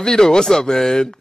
Vito, what's up, man?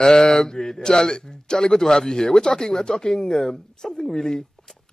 Um, great, yeah. Charlie, Charlie, good to have you here. We're talking, we're talking um, something really.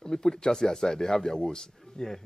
Let me put Chelsea aside. They have their woes. Yeah.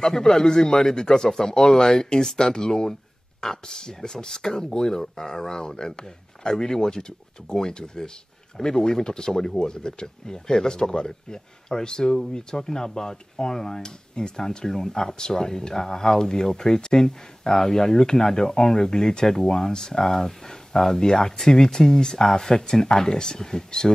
but people are losing money because of some online instant loan apps. Yeah. There's some scam going around, and yeah. I really want you to, to go into this. And maybe we'll even talk to somebody who was a victim. Yeah. Hey, let's talk about it. Yeah. All right. So we're talking about online instant loan apps, right? Mm-hmm. Uh, how they're operating. Uh, we are looking at the unregulated ones. Uh, uh, the activities are affecting others. Mm-hmm. So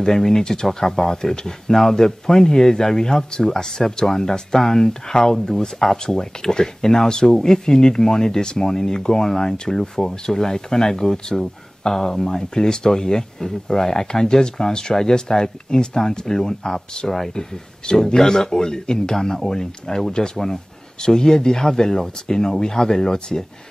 then we need to talk about it. Mm-hmm. Now, the point here is that we have to accept or understand how those apps work. Okay. And now, so if you need money this morning, you go online to look for. So, like when I go to uh, my Play Store here, mm-hmm. right? I can just glance through. I just type instant loan apps, right? Mm-hmm. So in Ghana only. In Ghana only. I would just want to. So here they have a lot. You know, we have a lot here.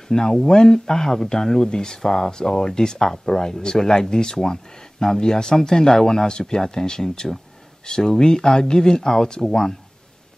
Now, when I have downloaded these files or this app, right? Mm-hmm. So like this one. Now, there are something that I want us to pay attention to. So we are giving out one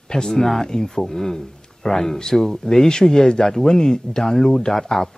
personal mm. info, mm. right? Mm. So the issue here is that when you download that app,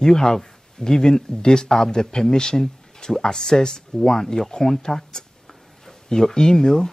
you have giving this app the permission to access one, your contact, your email,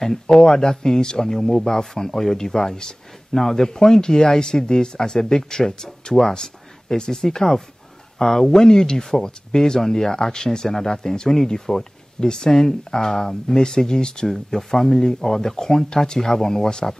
and all other things on your mobile phone or your device. Now, the point here I see this as a big threat to us is you see, Calf, uh, when you default based on their actions and other things, when you default, they send um, messages to your family or the contact you have on WhatsApp,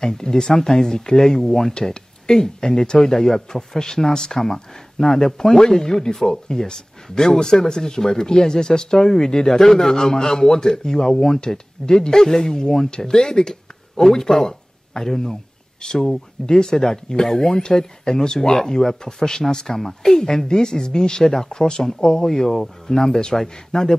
and they sometimes declare you wanted Hey. And they tell you that you are a professional scammer. Now, the point When is, you default, yes. They so, will send messages to my people. Yes, there's a story we did. That Tell them I'm, I'm, wanted. You are wanted. They declare hey. you wanted. They declare. On they which declare, power? I don't know. So they said that you are wanted and also wow. you, are, you, are, a professional scammer. Hey. And this is being shared across on all your numbers, right? Now the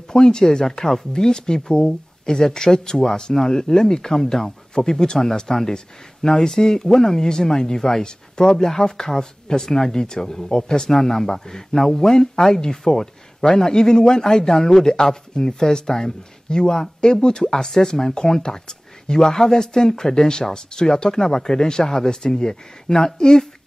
point here is that Calf, these people is a threat to us. Now, let me calm down for people to understand this. Now, you see, when I'm using my device, probably I have Calf's personal detail mm-hmm. or personal number. Mm-hmm. Now, when I default, right now, even when I download the app in the first time, mm-hmm. you are able to access my contact. You are harvesting credentials. So you are talking about credential harvesting here. Now, if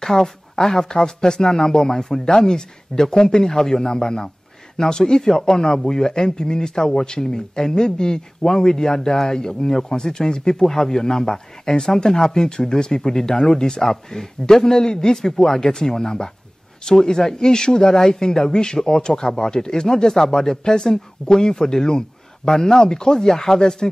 Calf, I have Calf's personal number on my phone, that means the company have your number now. Now, so if you're honorable, you're MP minister watching me, and maybe one way or the other in your constituency, people have your number, and something happened to those people, they download this app, mm. definitely these people are getting your number. So it's an issue that I think that we should all talk about it. It's not just about the person going for the loan. But now, because they are harvesting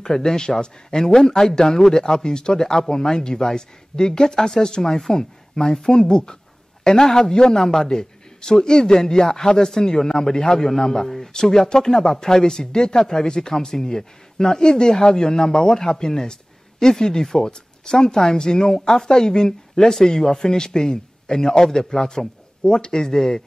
credentials, and when I download the app, install the app on my device, they get access to my phone, my phone book, and I have your number there. So if then they are harvesting your number, they have your number. Mm. So we are talking about privacy. Data privacy comes in here. Now, if they have your number, what happens next? If you default, sometimes, you know, after even, let's say you are finished paying and you're off the platform, what is the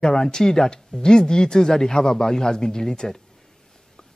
guarantee that these details that they have about you has been deleted?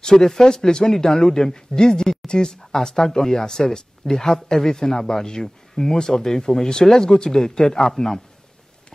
So the first place, when you download them, these details are stacked on their service. They have everything about you, most of the information. So let's go to the third app now.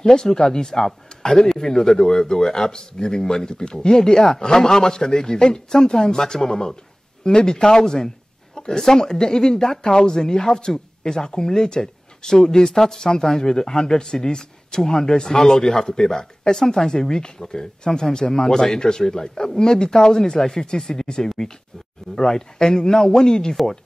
Let's look at this app. I didn't even know that there were there were apps giving money to people. Yeah, they are. How, how much can they give and you? Sometimes maximum amount. Maybe thousand. Okay. Some even that thousand you have to is accumulated. So they start sometimes with 100 cedis, 200 cedis. How long do you have to pay back? Uh, sometimes a week. Okay. Sometimes a month. What's the interest rate like? Uh, maybe thousand is like 50 cedis a week, mm-hmm. right? And now when you default,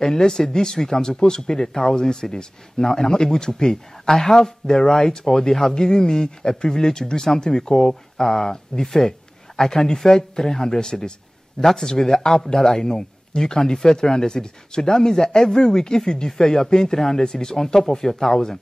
and let's say this week I'm supposed to pay the thousand cedis now, and I'm not able to pay. I have the right, or they have given me a privilege to do something we call uh, defer. I can defer 300 cedis. That is with the app that I know. You can defer 300 cedis. So that means that every week, if you defer, you are paying 300 cedis on top of your thousand.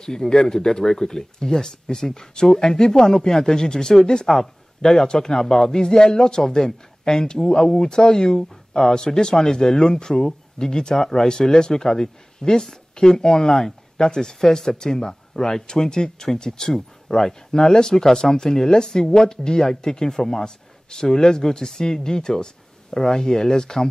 So you can get into debt very quickly. Yes, you see. So and people are not paying attention to it. So this app that we are talking about, these there are lots of them, and I will tell you. Uh, so this one is the Loan Pro Digital, right? So let's look at it. This came online. That is 1st September, right? 2022, right? Now let's look at something here. Let's see what they are taking from us. So let's go to see details right here. Let's come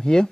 here.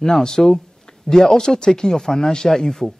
Now, so they are also taking your financial info.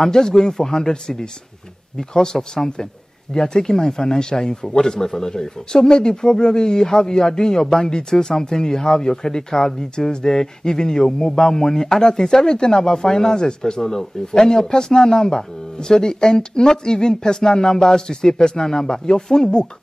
I'm just going for 100 cedis mm-hmm. because of something. they are taking my financial info. What is my financial info? So maybe probably you have you are doing your bank details, something you have your credit card details there, even your mobile money, other things, everything about finances, Yeah, personal info. and your personal number. So the and not even personal numbers to say personal number, your phone book.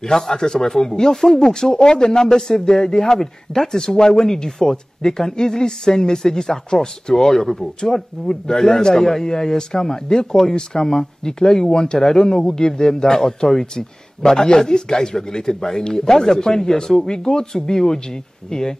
You have access to my phone book. Your phone book, so all the numbers saved there, they have it. That is why when you default, they can easily send messages across to all your people. to what would That declare you're a that scammer. you're, you're, you're a scammer. They call you scammer, declare you wanted. I don't know who gave them that authority, but are, yes, are these guys regulated by any? that's the point here. So we go to BOG here,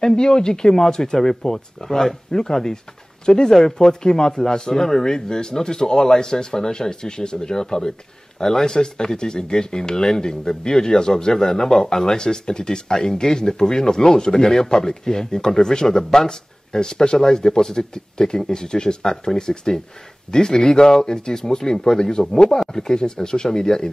and BOG came out with a report. Uh-huh. Right? Look at this. So this a report came out last So year. So let me read this. Notice to all licensed financial institutions and the general public. Licensed entities engaged in lending. The BOG has observed that a number of unlicensed entities are engaged in the provision of loans to the Ghanaian public Yeah. in contravention of the Banks and Specialized Deposit Taking Institutions Act 2016. These illegal entities mostly employ the use of mobile applications and social media in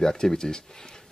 their activities.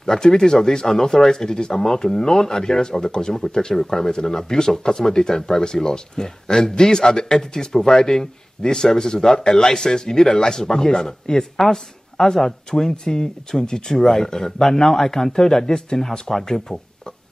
The activities of these unauthorized entities amount to non-adherence of the consumer protection requirements and an abuse of customer data and privacy laws. Yeah. And these are the entities providing these services without a license. You need a license, Bank yes, of Ghana. yes. As as at 2022, right? Uh-huh, But now I can tell that this thing has quadrupled.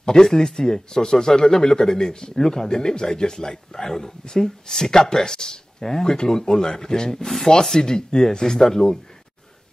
Okay. This list here. So, so, so let, me look at the names. Look at the them. names. I just like I don't know. You see? Sika Pest, Yeah. quick loan online application. Yeah. Four CD, Yes. instant loan.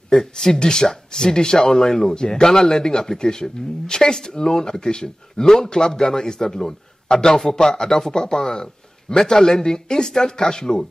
Eh, Sidisha, Sidisha online loans. Yeah. Mm. Ghana lending application. Chased loan application. Loan Club Ghana instant loan. Adamfopa, Adamfopa, pa- Meta lending instant cash loan.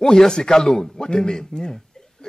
Who here Sika loan? What a name. Mm, yeah.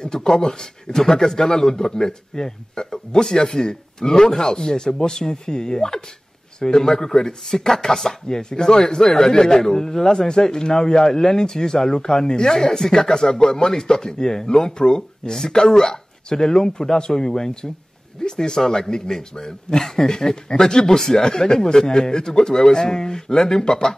Into commerce, into brackets, GhanaLoan.net. Yeah. Uh, Bosiafie, loan house. Yes, a Bosnian fee. Yeah. What? So a microcredit. Sika Kasa. Yes, It's not, it's not a I think radio the la- again. oh. The last time you said now we are learning to use our local names. Yeah, yeah, Sika Kasa. Money is talking. Yeah. Loan Pro, Yeah. Sikarua. So the loan pro, that's where we went to. These things sound like nicknames, man. Beji Busia. Beji Busia, yeah. to go to where Eh. Lending Papa.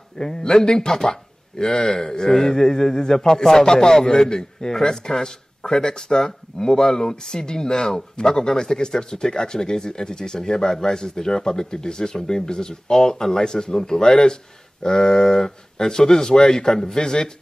Lending Papa. Yeah, yeah. So he's a, he's a, he's a papa It's a papa of yeah. lending. Yeah. Crest Cash, Credexter, Mobile Loan, CD Now. Bank of Ghana is taking steps to take action against these entities and hereby advises the general public to desist from doing business with all unlicensed loan providers. Uh, and so this is where you can visit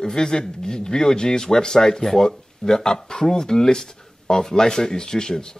visit BOG's website Yeah. for the approved list of licensed institutions.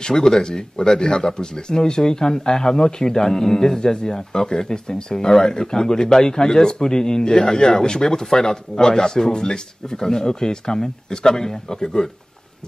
Should we go there and see whether they have that approved list? No, so you can. I have not queued that in. This is just the uh, Okay. this thing. So you, All right. you can We- go there, but you can just go- put it in. there. Yeah, yeah. We should be able to find out what right, the so- approved list. If you can. No, okay, it's coming. It's coming? Yeah. Okay, good.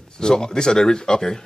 So, these are the rich, okay.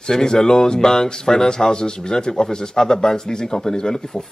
Savings and loans, Yeah. banks, finance houses, representative offices, other banks, leasing companies. We're looking for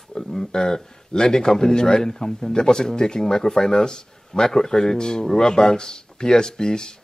uh, lending companies, Lending right? companies, Deposit so- taking, microfinance, microcredit, So- rural banks, PSPs,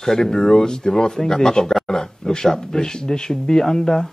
credit bureaus, development Bank they of Ghana. Look sharp, They, please. sh- they should be under.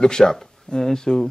Look sharp. Uh, so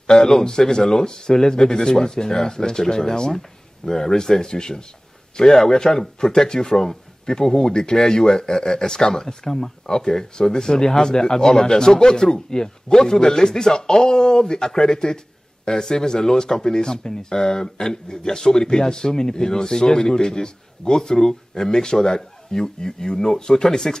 Uh, loans, savings and loans. So let's go Maybe to this one. yeah, let's, Let's check this one. that one. Yeah, registered institutions. So yeah, we are trying to protect you from people who declare you a, a, a- scammer. a scammer. Okay, so this So is they have this- the all of them. So go National- through, yeah, yeah. go through go the list. through. These are all the accredited uh, savings and loans companies. Companies. um, and there are so many pages. There are so many You know, pages, so so many go through. pages. Go through and make sure that you, you you know. So 26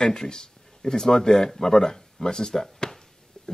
entries. If it's not there, my brother, my sister,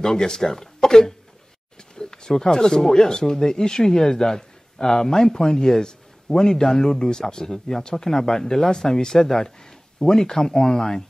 don't get scammed. Okay. So, Tell so, more, yeah. so the issue here is that uh, my point here is when you download those apps, Mm-hmm. you are talking about the last time we said that when you come online,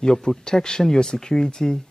your protection, your security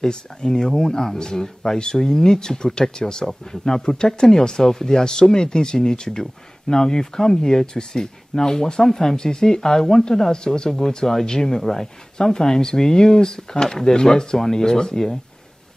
is in your own arms, Mm-hmm. right? So you need to protect yourself. Now, protecting yourself, there are so many things you need to do. Now, you've come here to see. Now, sometimes you see, I wanted us to also go to our Gmail, right? Sometimes we use the This next one, This yes, one? yeah.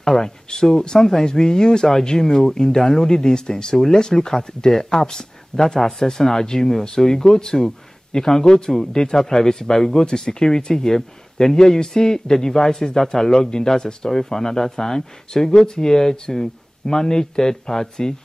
All right. So sometimes we use our Gmail in downloading these things. So let's look at the apps that are accessing our Gmail. So you go to, you can go to data privacy, but we go to security here. Then here you see the devices that are logged in. That's a story for another time. So you go to here to manage third party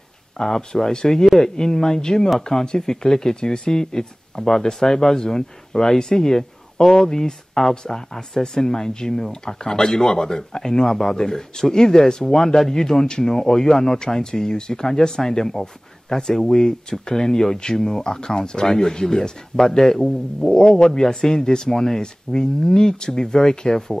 apps, right? So here in my Gmail account, if you click it, you see it's about the cyber zone, right? You see here, all these apps are accessing my Gmail account. But you know about them. I know about them. So if there's one that you don't know or you are not trying to use, you can just sign them off. That's a way to clean your Gmail account, Clean right? your Gmail. Yes. But the, all what we are saying this morning is we need to be very careful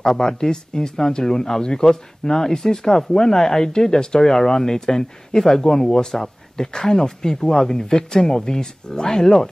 about these instant loan apps because now you see, Scarf, when I, I did a story around it, and if I go on WhatsApp, the kind of people who have been victim of these quite a lot.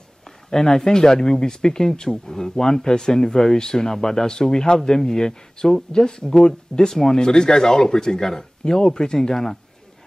And I think that we'll be speaking to Mm-hmm. one person very soon about that. So we have them here. So just go this morning. So these guys are all operating in Ghana. You're all operating in Ghana.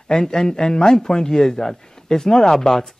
And, and, and my point here is that it's not about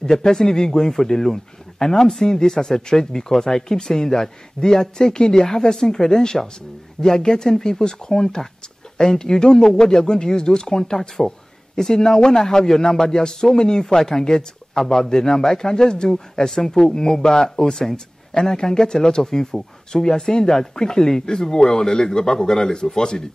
the person even going for the loan. And I'm seeing this as a threat because I keep saying that they are taking, they are harvesting credentials. They are getting people's contacts. And you don't know what they are going to use those contacts for. You see, now when I have your number, there are so many info I can get about the number. I can just do a simple mobile OSINT and I can get a lot of info. So we are saying that quickly, These people were on the list, the Bank of Ghana list, so 4 CD.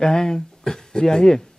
uh, they are here.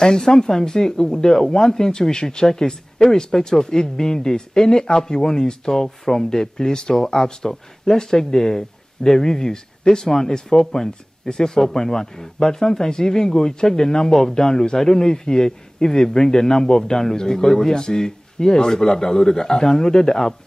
And sometimes, see, the one thing too we should check is, irrespective of it being this, any app you want to install from the Play Store, App Store, let's check the the reviews. This one is four point, they say four point one, but sometimes you even go check the number of downloads. I don't know if here if they bring the number of downloads you'll be because able to see yes, how many people have downloaded the app. downloaded the app.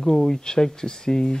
Go you check to see.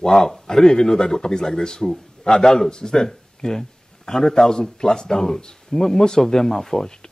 Wow. I didn't even know that there were companies like this who. Ah, downloads. Is there? Yeah, 100,000 plus downloads. Mo- most of them are forged.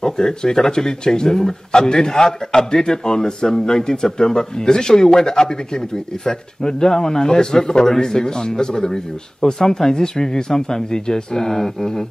Okay, so you can actually change the information. Mm-hmm. So Update, hack, updated on the sem- 19th September. Does it show you when the app even came into effect? No, that one Okay, unless so let's look at the reviews. on. Let's look at the reviews. Oh, sometimes these reviews, sometimes they just uh, Mm-hmm.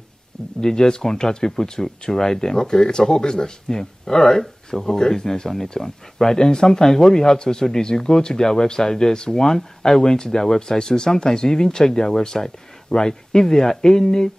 they just contract people to to write them. Okay, it's a whole business. Yeah, All right. it's a whole okay. business on its own, right? And sometimes what we have to also do is you go to their website. There's one I went to their website, so sometimes you even check their website, right? If there are any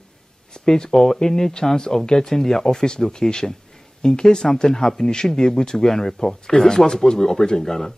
space or any chance of getting their office location, in case something happens, you should be able to go and report. Is this one supposed to be operating in Ghana?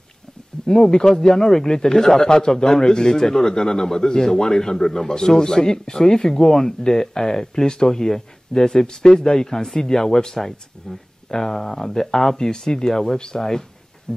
No, because they are not regulated. These are uh, part of the and This is not a Ghana number. This Yeah. is a 1 800 number. So, So, so, like, if, so if you go on the uh, Play Store here, there's a space that you can see their website. Mm-hmm. Uh, the app, you see their website,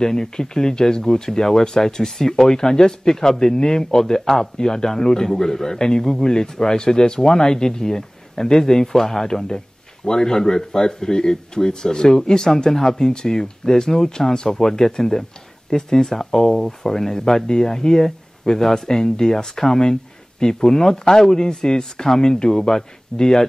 then you quickly just go to their website to see, or you can just pick up the name of the app you are downloading. And Google it, right? And you Google it, right? So there's one I did here, and there's the info I had on there. 1 800 538 287. So if something happened to you, there's no chance of what getting them. These things are all foreigners, but they are here with us and they are scamming people. Not, I wouldn't say scamming though, but they are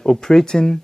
operating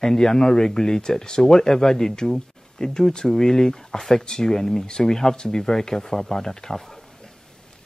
and they are not regulated. So whatever they do, they do to really affect you and me. So we have to be very careful about that, cover.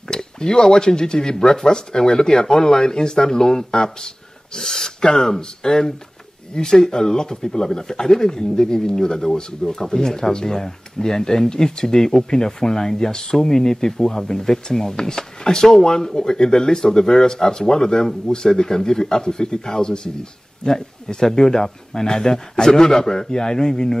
Great. You are watching GTV Breakfast, and we're looking at online instant loan apps scams. And you say a lot of people have been affected. I didn't even, didn't even know that there was there were companies Yeah, like this. yeah. yeah. And, and if today open a phone line, there are so many people who have been victim of this. I saw one in the list of the various apps. One of them who said they can give you up to fifty thousand cedis. Yeah, it's a build up, and I don't. It's I a don't- build-up, eh? Yeah, I don't even know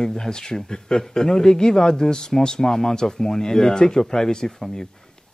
if that's true. you know, they give out those small, small amounts of money, and Yeah. they take your privacy from you.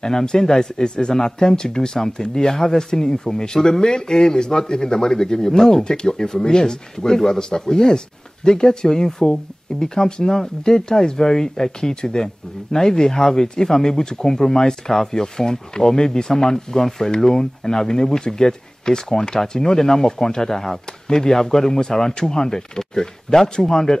And I'm saying that it's, it's, it's an attempt to do something. They are harvesting information. So the main aim is not even the money they're giving you, but no, to take your information yes. to go and do other stuff with. Yes, they get your info. It becomes now data is very uh, key to them. Mm-hmm. Now, if they have it, if I'm able to compromise Carve your phone, or maybe someone gone for a loan and I've been able to get his contact. You know the number of contact I have. Maybe I've got almost around 200. Okay. That 200,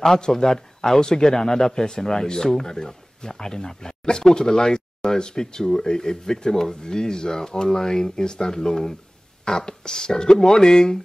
out of that, I also get another person, right? then you're So, adding up. yeah, adding up. Like, Let's go to the lines and speak to a, a victim of these uh, online instant loan app scams. Good morning.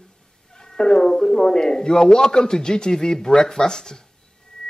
Hello, good morning. You are welcome to GTV Breakfast.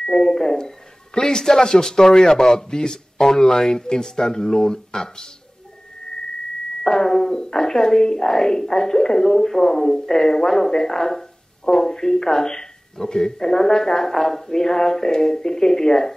Many thanks. Please tell us your story about these online instant loan apps. Um, actually, I, I took a loan from uh, one of the apps called Free Cash, Okay. and under that app we have uh.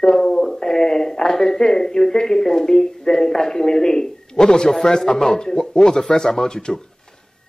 So, uh, as it is, you take it in bits, then it accumulates. What was your first amount? to- What, what was the first amount you took?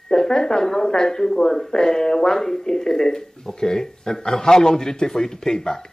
The first amount I took was uh, 150 cedis Okay. And, and how long did it take for you to pay back?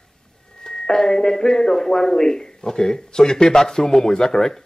uh, in a period of one week. Okay. So you pay back through Momo, is that correct?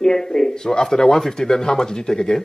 Yes, please. So after the 150, then how much did you take again?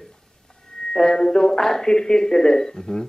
Um, they'll add 50 cedis.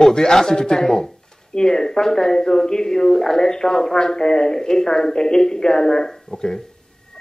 Oh, they asked you to take more. Yes, sometimes they'll give you an extra of hun- uh, 880 Ghana. Okay.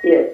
Yes.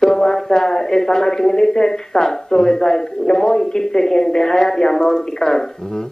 So after it's an accumulated stuff, so it's like the more you keep taking, the higher the amount becomes. Mm-hmm.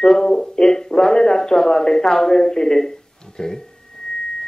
So it's rounded up to about a thousand cedis. Okay.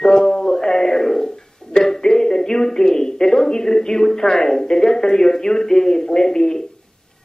So um, the day, the due day, they don't give you due time. They just tell you your due day is maybe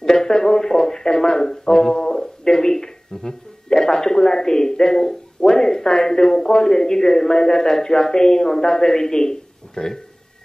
the seventh of a month or mm-hmm. the week, mm-hmm. a particular day. Then when it's time, they will call you and give you a reminder that you are paying on that very day. Okay.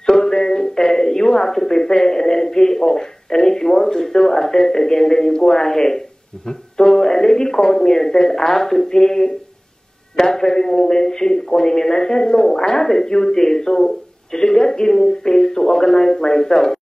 So then uh, you have to prepare and then pay off. And if you want to still assess again, then you go ahead. Mm-hmm. So a lady called me and said, I have to pay that very moment she's calling me. And I said, no, I have a due date, so you should just give me space to organize myself.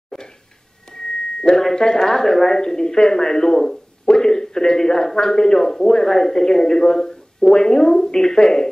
Then I said, I have a right to defer my loan, which is to the disadvantage of whoever is taking it because when you defer,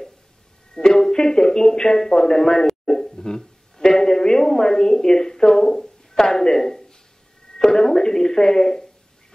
they will take the interest on the money. Mm-hmm. Then the real money is still standing. So the moment you defer,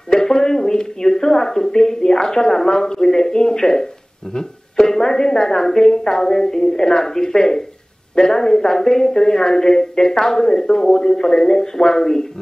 the following week you still have to pay the actual amount with the interest. Mm-hmm. So imagine that I'm paying thousand cedis and I've deferred. Then that means I'm paying three hundred. The thousand is still holding for the next one week.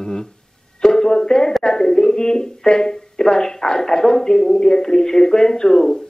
So it was there that the lady said, if I, sh- I, I don't pay immediately, she's going to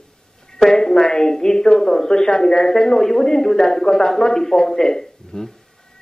spread my details on social media. I said, no, you wouldn't do that because I've not defaulted.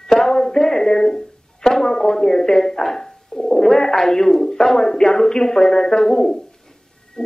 So I was there, and then someone called me and said, uh, where are you? Someone, they are looking for you. And I said, who?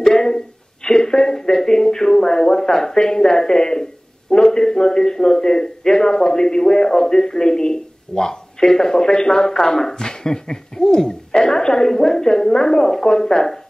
Then she sent the thing through my WhatsApp saying that, uh, notice, notice, notice, general public, beware of this lady. Wow. She's a professional scammer. Ooh. And actually went to a number of contacts.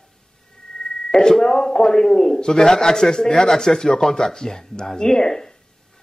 And they were all calling me. So they had access. They had access to your contacts. Yeah, that's. Yes.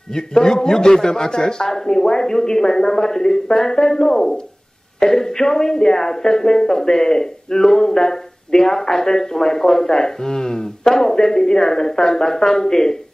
You So you, you gave them access. Asked me, why do you give my number to this? person? I said, no. It is during their assessment of the loan that they have access to my contact. Some of them they didn't understand, but some did.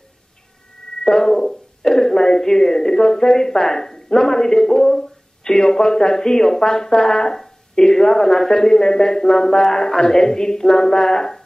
So this is my experience. It was very bad. Normally they go to your contact, see your pastor, if you have an assembly member's number, an MP's number.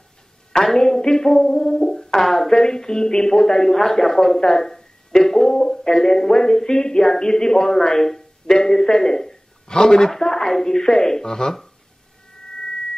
I mean, people who are very key people that you have their contact, they go and then when they see they are busy online, then they send it. How So many- After I deferred, Uh huh.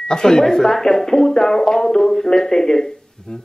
After he you went back and pulled down all those messages. Mm-hmm.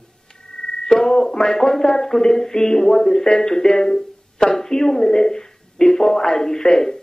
So my contact couldn't see what they sent to them some few minutes before I deferred.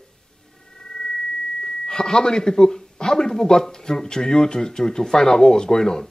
How many people? How many people got through to you to, to, to find out what was going on?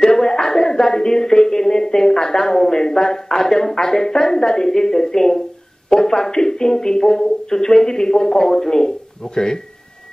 There were others that didn't say anything at that moment, but at the, at the time that they did the thing, over 15 people to 20 people called me. Okay.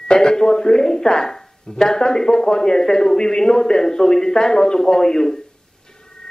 And it was later that some people called me and said, oh, we, we know them, so we decided not to call you.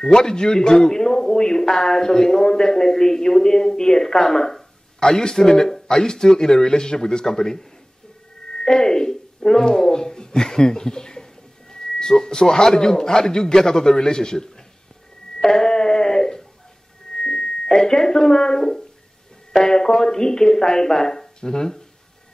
What did you Because we know who you are, so we know definitely you wouldn't be a scammer. Are you still in? A, are you still in a relationship with this company? Hey, no. So so how did you how did you get out of the relationship? Uh, a gentleman uh, called DK Cyber,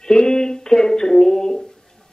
he came to me.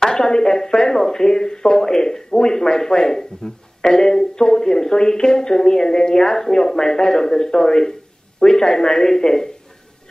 Actually, a friend of his saw it, who is my friend, mm-hmm. and then told him. So he came to me and then he asked me of my side of the story, which I narrated.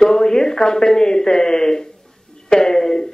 So his company is a, a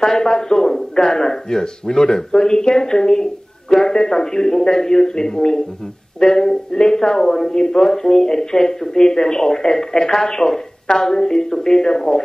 Cyber Zone, Ghana. Yes, we know them. So he came to me, granted some few interviews with mm-hmm. me. Mm-hmm. Then later on, he brought me a check to pay them off, a, a cash of thousands to pay them off,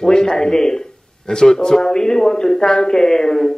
which I did. And so So, so I really want to thank um,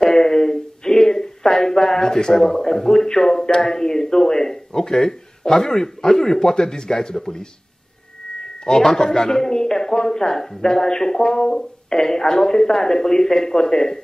GS Cyber for Cyber. a good job that he is doing. okay. Have you re- have you reported this guy to the police or he Bank of actually gave Ghana? me a contact that I should call uh, an officer at the police headquarters,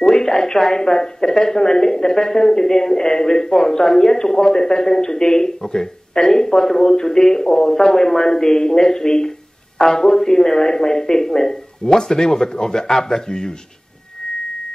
which I tried, but the person the person didn't uh, respond. So I'm here to call the person today, Okay. and if possible today or somewhere Monday next week, I'll go see him and write my statement. What's the name of the of the app that you used?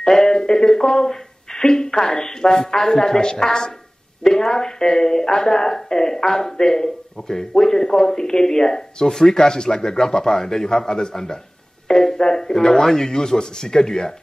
Um, it is called Fit Cash, but under Cash the app, they have uh, other uh, apps there, Okay. which is called Cicabia. So free cash is like the grandpapa, and then you have others under. Exactly. And the one you used was Sikeduya.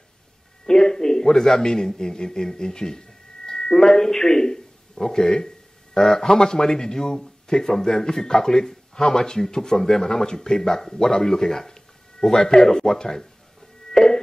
Yes, please. What does that mean in in in in, in Twi? Money tree. Okay. Uh, how much money did you take from them? If you calculate how much you took from them and how much you paid back, what are we looking at? Over a period of what time?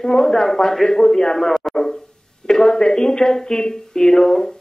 It's more than quadruple the amount because the interest keep, you know,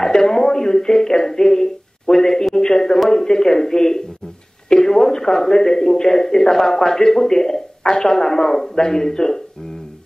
uh, the more you take and pay with the interest, the more you take and pay. Mm-hmm. If you want to calculate the interest, it's about quadruple the actual amount that you mm. took. Mm.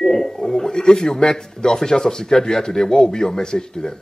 Yes. Oh, if you met the officials of Sikeduya today, what would be your message to them?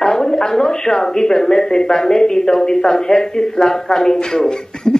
I would I'm not sure I'll give a message, but maybe there'll be some hefty slap coming through.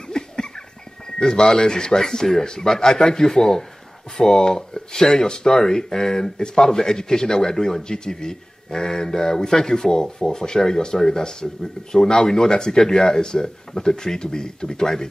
this violence is quite serious. But I thank you for for sharing your story, and it's part of the education that we are doing on GTV. And uh, we thank you for, for, for sharing your story with us. So now we know that Sikadria is uh, not a tree to be to be climbing.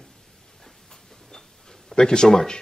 Thank you so much.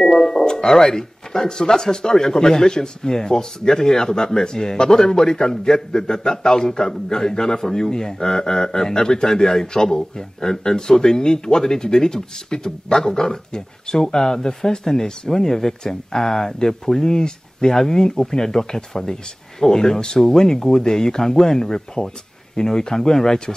All righty. Thanks. So that's her story, and congratulations Yeah, yeah. for getting her out of that mess. Yeah, but not everybody can get the, that, that thousand Ghana from you uh, uh, uh, every time they are in trouble. Yeah. And, and so they need, what they need to, they need to speak to Bank of Ghana. Yeah. So uh, the first thing is when you're a victim, uh, the police they have even opened a docket for this. Oh, You okay. know, so when you go there, you can go and report. You know, you can go and write your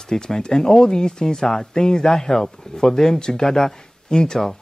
statement, and all these things are things that help for them to gather intel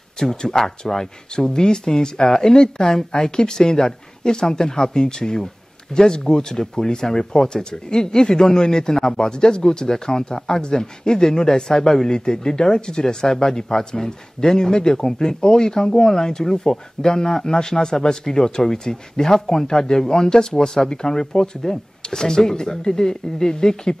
to, to act, right? So these things, uh, anytime I keep saying that if something happened to you, just go to the police and report it. Okay. If you don't know anything about it, just go to the counter, ask them. If they know that it's cyber related, they direct you to the cyber department. Then you make the complaint, or you can go online to look for Ghana National Cyber Security Authority. They have contact there on just WhatsApp. You can report to them, It's and they, simple as that. they, they, they, they keep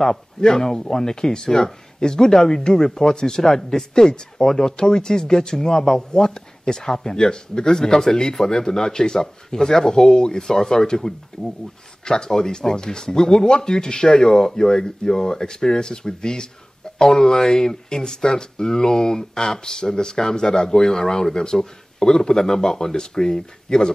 up, Yeah. you know, on the case. So Yeah. It's good that we do reporting so that the state or the authorities get to know about what is happening. Yes, because it becomes a lead for them to now chase up. Because they have a whole authority who, who, who tracks all these All things. these things, we would want you to share your, your, your experiences with these online instant loan apps and the scams that are going around with them. So we're going to put that number on the screen. Give us a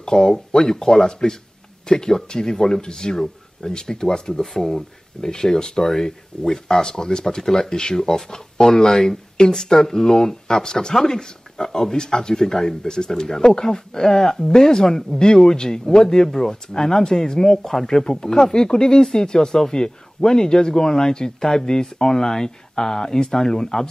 call. When you call us, please take your TV volume to zero and you speak to us through the phone and then share your story with us on this particular issue of online instant loan app scams. How many uh, of these apps do you think are in the system in Ghana? Oh, Kaf, uh, based on BOG, what they brought, and I'm saying it's more quadruple. Kaf, you could even see it yourself here. When you just go online to type this online uh, instant loan apps,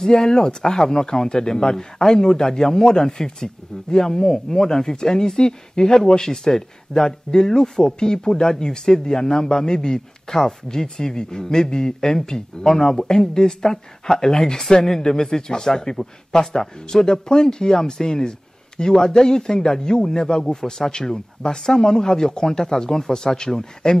there are a lot. I have not counted them, but mm. I know that there are more than 50. Mm-hmm. There are more, more than 50. And you see, you heard what she said, that they look for people that you've saved their number, maybe CAF, GTV, mm. maybe MP, mm. Honorable, and they start ha- like sending the message to Pastor. such people. Pastor. So the point here I'm saying is, you are there, you think that you will never go for such loan, but someone who have your contact has gone for such loan, and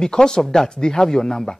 because of that, they have your number.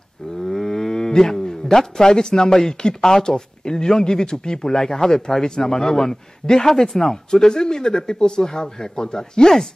They hmm. that private number you keep out of, you don't give it to people. Like I have a private number, no one. it. They have it now. So does it mean that the people still have her contact? Yes,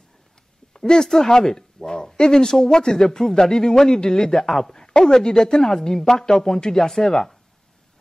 they still have it. Wow. Even so, what is the proof that even when you delete the app, already the thing has been backed up onto their server?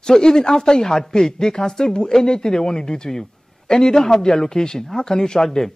So even after you had paid, they can still do anything they want to do to you. And you don't hmm. have their location. How can you track them?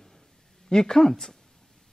You can't.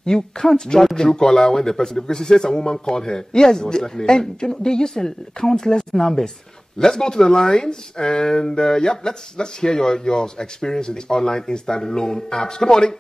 You can't No track true caller when the person because she says a woman called her. Yes, It was they- and you know, they use countless numbers. Let's go to the lines and uh, yep, let's let's hear your your experience with these online instant loan apps. Good morning.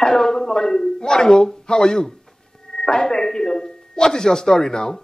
Hello, good morning. Morning, oh. How are you? Fine, thank you. What is your story now?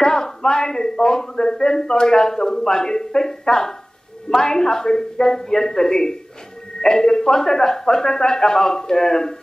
Camp, mine is also the same story as the woman. It's fixed camp. Mine happened just yesterday. And they posted, posted that about, um,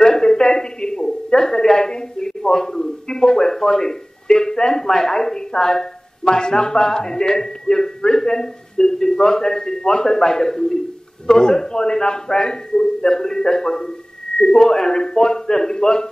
let's say, 30 people. Yesterday, I didn't sleep all through. People were calling. They sent my ID card, my number, and then they've written the, the process is wanted by the police. So Oh. this morning, I'm trying to go to the police headquarters to go and report them because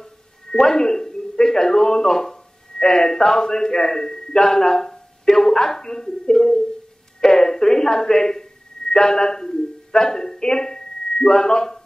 when you, you take a loan of uh, thousand uh, Ghana, they will ask you to pay uh, 300 Ghana to you. That is if you are not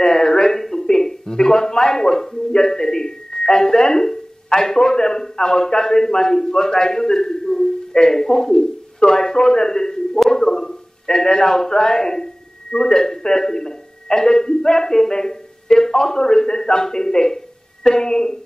uh, ready to pay. Because mine was due yesterday. And then I told them I was gathering money because I used it to do uh, cooking. So I told them they should hold on and then I'll try and do the deferred payment. And the deferred payment, they've also written something there saying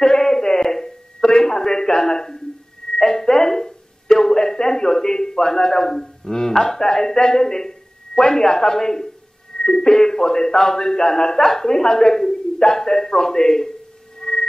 pay the 300 Ghana cedis. And then they will extend your date for another week. After extending it, when you are coming to pay for the 1,000 Ghana, that 300 will be deducted from the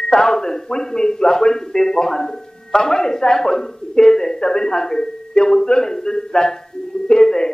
1,000, which means you are going to pay 400. But when it's time for you to pay the 700, they will still insist that you pay the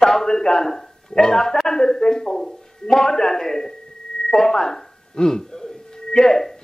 1,000 Ghana. And I've done this thing for more than uh, four months. Mm. Yes.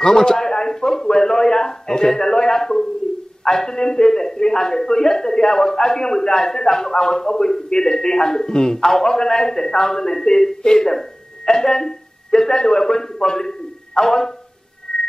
How much? I, I spoke to a lawyer, and Okay. then the lawyer told me I shouldn't pay the 300. So yesterday I was arguing with her. I said I'm, I was not going to pay the 300. Hmm. I'll organize the 1,000 and pay, pay them. And then they said they were going to publish it. I was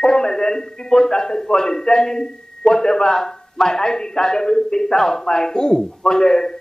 home, and then people started calling, sending whatever, my ID card, every picture of my Ooh. on the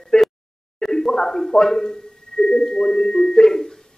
people have been calling this morning to say,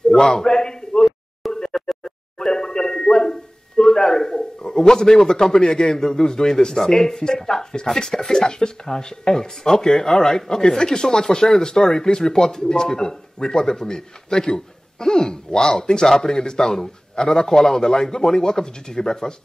you know, Wow. ready to go to the, for them to go and do that report. What's the name of the company again th- who's doing this stuff? Same It's Fish fixed Cash. cash. Fish Cash. Fix ca- fix cash. Fish Cash X. Okay, all right. Okay, thank you so much for sharing the story. Please report these people. Report them for me. Thank you. Hmm, wow, things are happening in this town. Another caller on the line. Good morning. Welcome to GTV Breakfast.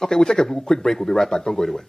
Okay, we'll take a quick break. We'll be right back. Don't go anywhere.